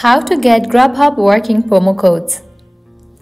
How to get Grubhub working promo codes.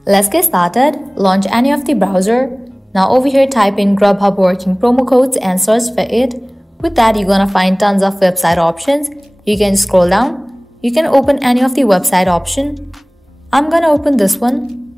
Let's get started. Launch any of the browser. Now over here type in Grubhub working promo codes and search for it. With that you're gonna find tons of website options. You can scroll down. You can open any of the website option. I'm gonna open this one.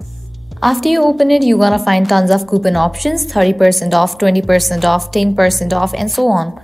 After you open it, you're gonna find tons of coupon options 30% off, 20% off, 10% off, and so on.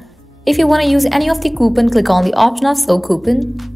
If you want to use any of the coupon, click on the option of show coupon.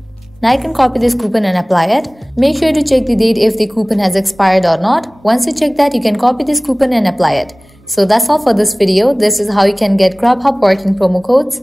Now you can copy this coupon and apply it. Make sure to check the date if the coupon has expired or not. Once you check that, you can copy this coupon and apply it. So that's all for this video. This is how you can get Grubhub working promo codes.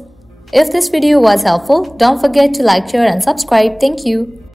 If this video was helpful, don't forget to like, share and subscribe. Thank you.